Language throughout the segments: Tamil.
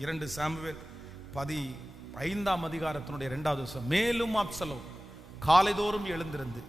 இரண்டு சாமுவேல் பதி ஐந்தாம் அதிகாரத்தினுடைய இரண்டாவது வருஷம் மேலும் அப்சலோம் காலைதோறும் எழுந்திருந்து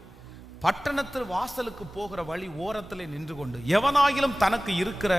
பட்டணத்தில் வாசலுக்கு போகிற வழி ஓரத்திலே நின்று கொண்டு எவனாகிலும் தனக்கு இருக்கிற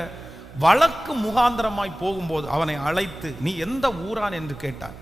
வழக்கு முகாந்திரமாய் போகும்போது அவனை அழைத்து நீ எந்த ஊரான்? என்று கேட்டான்.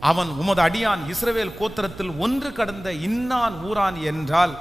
அவன் உமது அடியான் இஸ்ரவேல் கோத்திரத்தில் ஒன்று கடந்த இன்னான் ஊரான் என்றால்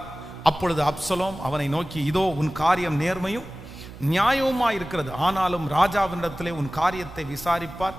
அப்பொழுது அப்சலோம் அவனை நோக்கி இதோ உன் காரியம் நேர்மையும் நியாயமா இருக்கிறது ஆனாலும் ராஜாவினிடத்திலே உன் காரியத்தை விசாரிப்பார்.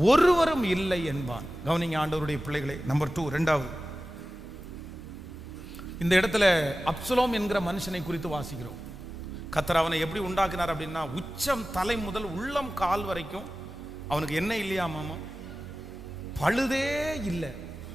ஒருவரும் இல்லை என்பான். கவனிங்க ஆண்டவருடைய பிள்ளைகளை நம்பர் டூ ரெண்டாவது. இந்த இடத்துல அப்சலோம் என்கிற மனுஷனை குறித்து வாசிக்கிறோம். கத்தர் அவனை எப்படி உண்டாக்கினார் அப்படின்னா உச்சம் தலை முதல் உள்ளம் கால் வரைக்கும் அவனுக்கு என்ன இல்லையா மாமா? பழுதே இல்லை.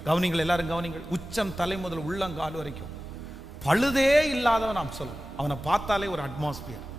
கவனிங்கள் எல்லாரும் கவனிங்கள். உச்சம் தலை முதல் உள்ளங்கால் வரைக்கும். பழுதே இல்லாதவன் அப்சலோம். அவனை பார்த்தாலே ஒரு அட்மாஸ்பியர்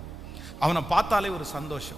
அவனை பார்த்தாலே ஒரு சந்தோஷம்.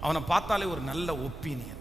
அவனை பார்த்தாலே ஒரு நல்ல ஒப்பீனியன்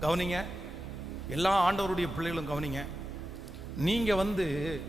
கவனிங்க எல்லா ஆண்டவருடைய பிள்ளைகளும் கவனிங்க. நீங்கள் வந்து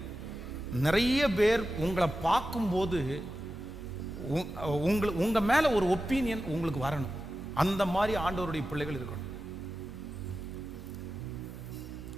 நிறைய பேர் உங்களை பார்க்கும்போது உங்- உங்கள் மேலே ஒரு ஒப்பீனியன் உங்களுக்கு வரணும். அந்த மாதிரி ஆண்டவருடைய பிள்ளைகள் இருக்கணும்.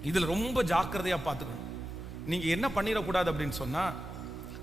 இதில் ரொம்ப ஜாக்கிரதையாக பார்த்துக்கணும். நீங்கள் என்ன பண்ணிடக்கூடாது அப்படின்னு சொன்னால்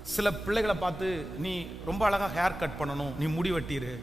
சில பிள்ளைகளை பார்த்து நீ ரொம்ப அழகா ஹேர் கட் பண்ணணும் நீ முடி வெட்டிரு.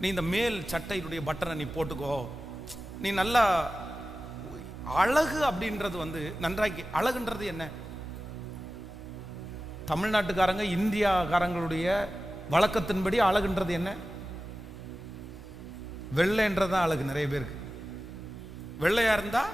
நீ இந்த மேல் சட்டையினுடைய பட்டனை நீ போட்டுக்கோ. நீ நல்லா அழகு அப்படின்றது வந்து நன்றாக்கி அழகுன்றது என்ன? தமிழ்நாட்டுக்காரங்க இந்தியாக்காரங்களுடைய வழக்கத்தின்படி அழகுன்றது என்ன? வெள்ளைன்றது தான் அழகு நிறைய பேருக்கு. வெள்ளையா இருந்தா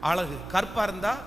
அழகு கருப்பா இருந்தா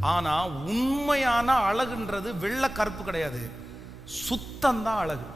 ஆனா உண்மையான அழகுன்றது வெள்ளை கருப்பு கிடையாது. சுத்தம் தான் அழகு.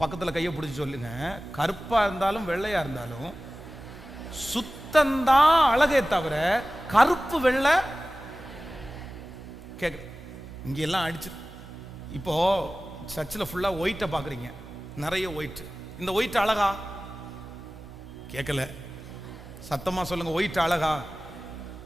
பக்கத்துல கையை பிடிச்சி சொல்லுங்க. கருப்பா இருந்தாலும் வெள்ளையா இருந்தாலும் சுத்தம்தான் அழகே தவிர கருப்பு வெள்ளை கேட்க இங்க எல்லாம் அடிச்சு. இப்போ சர்ச்சில் ஃபுல்லா ஒயிட்டை பார்க்குறீங்க நிறைய ஒயிட் இந்த ஒயிட் அழகா? கேட்கல சத்தமா சொல்லுங்க ஒயிட் அழகா?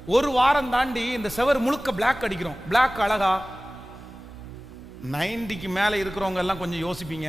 ஒரு வாரம் தாண்டி இந்த செவர் முழுக்க பிளாக் அடிக்கிறோம். பிளாக் அழகா? நைன்டிக்கு மேலே இருக்கிறவங்க எல்லாம் கொஞ்சம் யோசிப்பீங்க.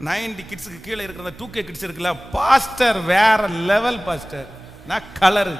நைன்டி கிட்ஸுக்கு கீழே இருக்கிற டூ கே கிட்ஸ் இருக்குல்ல பாஸ்டர் வேற லெவல் பாஸ்டர் நான் கலரு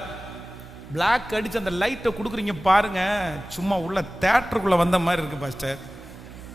பிளாக் அடிச்சு அந்த லைட்டை கொடுக்குறீங்க பாருங்க. சும்மா உள்ள தேட்டருக்குள்ள வந்த மாதிரி இருக்கு பாஸ்டர்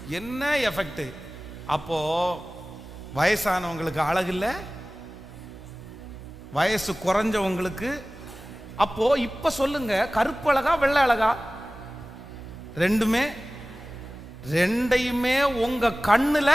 என்ன எஃபெக்ட் அப்போ வயசானவங்களுக்கு அழகு இல்லை? வயசு குறைஞ்சவங்களுக்கு அப்போ இப்ப சொல்லுங்க கருப்பு அழகா வெள்ளை அழகா? ரெண்டுமே ரெண்டையுமே உங்க கண்ணுல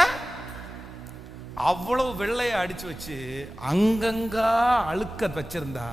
அவ்வளவு வெள்ளைய அடிச்சு வச்சு அங்கங்கா அழுக்க வச்சிருந்தா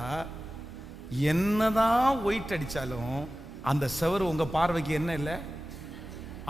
என்னதான் ஒயிட் அடிச்சாலும் அந்த செவரு உங்க பார்வைக்கு என்ன இல்லை?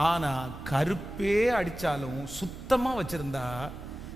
ஆனா கருப்பே அடிச்சாலும் சுத்தமா வச்சிருந்தா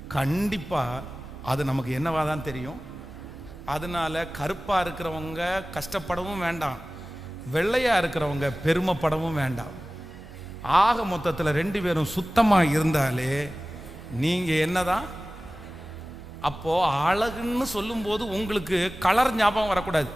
கண்டிப்பா அது நமக்கு என்னவா தான் தெரியும்? அதனால கருப்பாக இருக்கிறவங்க கஷ்டப்படவும் வேண்டாம். வெள்ளையாக இருக்கிறவங்க பெருமைப்படவும் வேண்டாம். ஆக மொத்தத்தில் ரெண்டு பேரும் சுத்தமாக இருந்தாலே நீங்க என்னதான்? அப்போ அழகுன்னு சொல்லும்போது உங்களுக்கு கலர் ஞாபகம் வரக்கூடாது.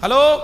ஹலோ?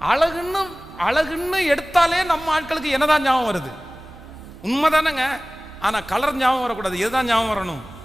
அழகுன்னு அழகுன்னு எடுத்தாலே நம்ம ஆட்களுக்கு என்னதான் ஞாபகம் வருது? உண்மைதானங்க? ஆனால் கலர் ஞாபகம் வரக்கூடாது. எதுதான் ஞாபகம் வரணும்?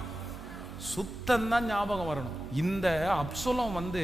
சுத்தம் தான் ஞாபகம் வரணும். இந்த அப்சலம் வந்து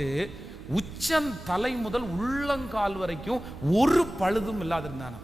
உச்சம் தலை முதல் உள்ளங்கால் வரைக்கும் ஒரு பழுதும் இல்லாதிருந்தானா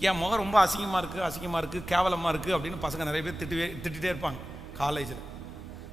என் முகம் ரொம்ப அசிங்கமா இருக்கு அசிங்கமா இருக்கு கேவலமா இருக்கு அப்படின்னு பசங்க நிறைய பேர் திட்டுவே திட்டிகிட்டே இருப்பாங்க காலேஜில்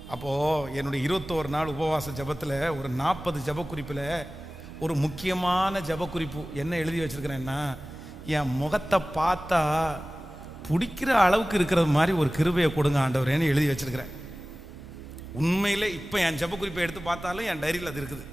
அப்போ என்னுடைய இருபத்தோரு நாள் உபவாச ஜெபத்துல ஒரு நாற்பது ஜெப குறிப்புல ஒரு முக்கியமான ஜெப குறிப்பு என்ன எழுதி வச்சிருக்கிறேன்னா என் முகத்தை பார்த்தா பிடிக்கிற அளவுக்கு இருக்கிறது மாதிரி ஒரு கிருபையை கொடுங்க ஆண்டவரேன்னு எழுதி வச்சிருக்கிறேன். உண்மையில் இப்போ என் ஜெப குறிப்பை எடுத்து பார்த்தாலும் என் டைரியில் அது இருக்குது.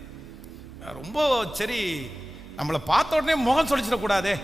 ரொம்ப சரி நம்மளை பார்த்த உடனே முகம் சொல்லிச்சிடக்கூடாதே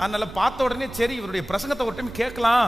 அதனால் பார்த்த உடனே சரி இவருடைய பிரசங்கத்தை ஒரு டைம் கேட்கலாம்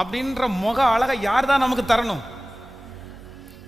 அப்படின்ற முக அழகை யார் தான் நமக்கு தரணும்?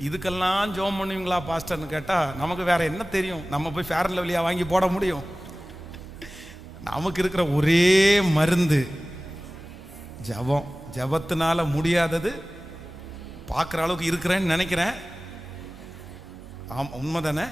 இதுக்கெல்லாம் ஜோம் பண்ணுவீங்களா பாஸ்டர்னு கேட்டால் நமக்கு வேற என்ன தெரியும்? நம்ம போய் ஃபேர் லெவலியாக வாங்கி போட முடியும். நமக்கு இருக்கிற ஒரே மருந்து ஜபம் ஜபத்தினால முடியாதது. பார்க்குற அளவுக்கு இருக்கிறேன்னு நினைக்கிறேன். ஆம் உண்மைதானே?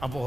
அப்போ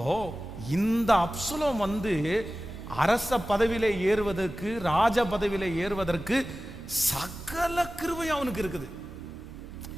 இந்த அப்சுலம் வந்து அரச பதவியில் ஏறுவதற்கு ராஜ பதவியில் ஏறுவதற்கு சகல கிருவை அவனுக்கு இருக்குது.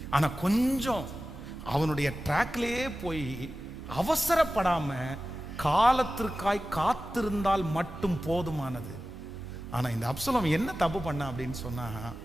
ஆனால் கொஞ்சம் அவனுடைய ட்ராக்லேயே போய் அவசரப்படாம காலத்திற்காய் காத்திருந்தால் மட்டும் போதுமானது. ஆனால் இந்த அப்சலம் என்ன தப்பு பண்ணான் அப்படின்னு சொன்னால்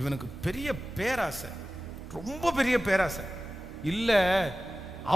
இவனுக்கு பெரிய பேராசை. ரொம்ப பெரிய பேராசை. இல்லை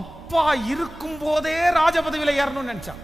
அப்பா இருக்கும் போதே ராஜபதவியில் ஏறணும்னு நினச்சான்.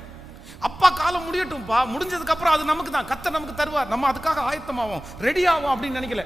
அப்பா காலம் முடியட்டும்ப்பா முடிஞ்சதுக்கு அப்புறம் அது நமக்கு தான். கத்த நமக்கு தருவார். நம்ம அதுக்காக ஆயத்தமாவோம் ரெடி ஆகும் அப்படின்னு நினைக்கல.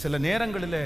சில நேரங்களில்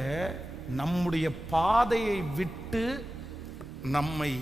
நம்முடைய பாதையை விட்டு நம்மை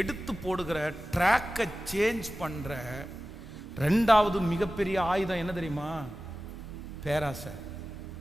எடுத்து போடுகிற ட்ராக்கை சேஞ்ச் பண்ணுற ரெண்டாவது மிகப்பெரிய ஆயுதம் என்ன தெரியுமா? பேராசை.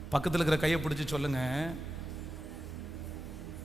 பக்கத்தில் இருக்கிற கையை பிடிச்சி சொல்லுங்க.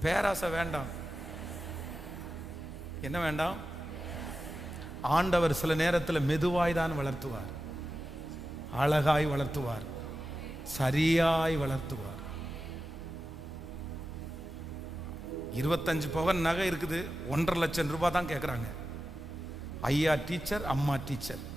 பேராசை வேண்டாம். என்ன வேண்டாம்? ஆண்டவர் சில நேரத்தில் மெதுவாய் தான் வளர்த்துவார். அழகாய் வளர்த்துவார். சரியாய் வளர்த்துவார். இருபத்தஞ்சு பவன் நகை இருக்குது. ஒன்றரை லட்சம் ரூபாய் தான் கேட்குறாங்க ஐயா டீச்சர் அம்மா டீச்சர்.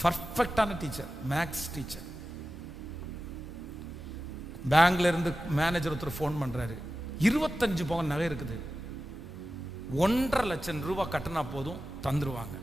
பர்ஃபெக்டான டீச்சர் மேக்ஸ் டீச்சர் பேங்க்ல இருந்து மேனேஜர் ஒருத்தர் ஃபோன் பண்றாரு. இருபத்தஞ்சு பவன் நகை இருக்குது. ஒன்றரை லட்சம் ரூபாய் கட்டினா போதும் தந்துருவாங்க.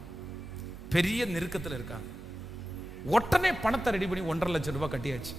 பெரிய நெருக்கத்தில் இருக்காங்க. உடனே பணத்தை ரெடி பண்ணி ஒன்றரை லட்சம் ரூபாய் கட்டியாச்சு.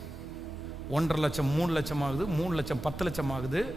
ஒன்றரை லட்சம் மூணு லட்சம் ஆகுது மூணு லட்சம் பத்து லட்சம் ஆகுது.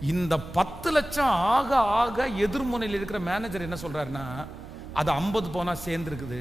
இந்த பத்து லட்சம் ஆக ஆக எதிர்முனையில் இருக்கிற மேனேஜர் என்ன சொல்றாருன்னா அது ஐம்பது போனா சேர்ந்துருக்குது.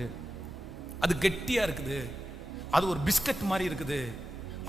அது கெட்டியாக இருக்குது. அது ஒரு பிஸ்கட் மாதிரி இருக்குது.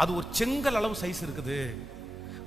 அது ஒரு செங்கல் அளவு சைஸ் இருக்குது.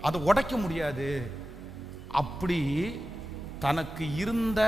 அதை உடைக்க முடியாது. அப்படி தனக்கு இருந்த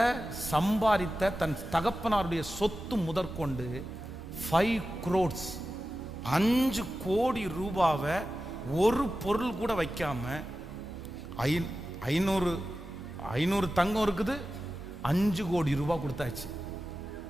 சம்பாதித்த தன் தகப்பனாருடைய சொத்து முதற்கொண்டு ஃபைவ் குரோட்ஸ் அஞ்சு கோடி ரூபாவை ஒரு பொருள் கூட வைக்காம ஐ ஐநூறு ஐநூறு தங்கம் இருக்குது. அஞ்சு கோடி ரூபா கொடுத்தாச்சு.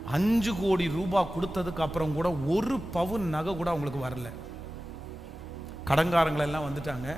அஞ்சு கோடி ரூபாய் கொடுத்ததுக்கு அப்புறம் கூட ஒரு பவுன் நகை கூட அவங்களுக்கு வரல. கடங்காரங்களெல்லாம் வந்துட்டாங்க.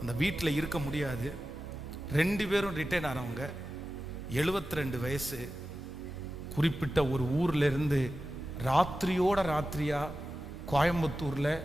அந்த வீட்டில் இருக்க முடியாது. ரெண்டு பேரும் ரிட்டையர்ட் ஆனவங்க. 72 ரெண்டு வயசு. குறிப்பிட்ட ஒரு ஊர்ல இருந்து ராத்திரியோட ராத்திரியா கோயம்புத்தூரில்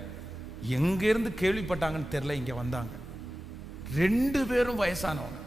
எங்கேருந்து கேள்விப்பட்டாங்கன்னு தெரில இங்கே வந்தாங்க. ரெண்டு பேரும் வயசானவங்க.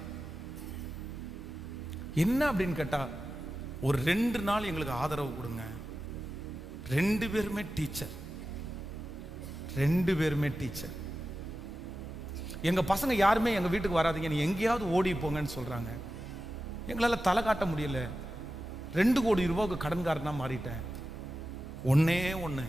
என்ன அப்படின்னு கேட்டால் ஒரு ரெண்டு நாள் எங்களுக்கு ஆதரவு கொடுங்க. ரெண்டு பேருமே டீச்சர் ரெண்டு பேருமே டீச்சர் எங்கள் பசங்க யாருமே எங்கள் வீட்டுக்கு வராதிங்க. நீ எங்கேயாவது ஓடி போங்கன்னு சொல்கிறாங்க எங்களால் தலை காட்ட முடியல. ரெண்டு கோடி ரூபாய்க்கு கடன்காரனாக மாறிட்டேன். ஒன்னே ஒன்று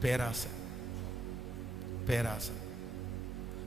பேராசை. பேராசை.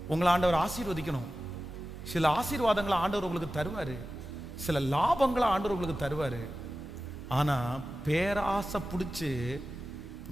உங்களை ஆண்டவர் ஆசீர்வதிக்கணும். சில ஆசீர்வாதங்களை ஆண்டவர் உங்களுக்கு தருவார். சில லாபங்களை ஆண்டவர் உங்களுக்கு ஆனால் பேராசை பிடிச்சி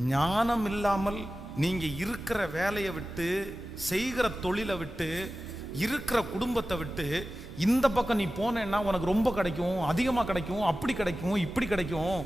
ஞானம் இல்லாமல் நீங்கள் இருக்கிற வேலையை விட்டு செய்கிற தொழிலை விட்டு இருக்கிற குடும்பத்தை விட்டு இந்த பக்கம் நீ போனேன்னா உனக்கு ரொம்ப கிடைக்கும் அதிகமாக கிடைக்கும் அப்படி கிடைக்கும் இப்படி கிடைக்கும்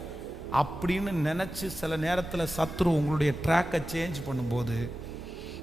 அப்படின்னு நினச்சி சில நேரத்தில் சத்ரு உங்களுடைய ட்ராக்கை சேஞ்ச் பண்ணும்போது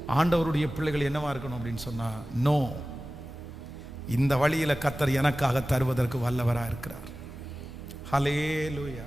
ஆண்டவருடைய பிள்ளைகள் என்னவா இருக்கணும் அப்படின்னு சொன்னால் நோ இந்த வழியில் கத்தர் எனக்காக தருவதற்கு வல்லவராக இருக்கிறார் ஹலே லூயா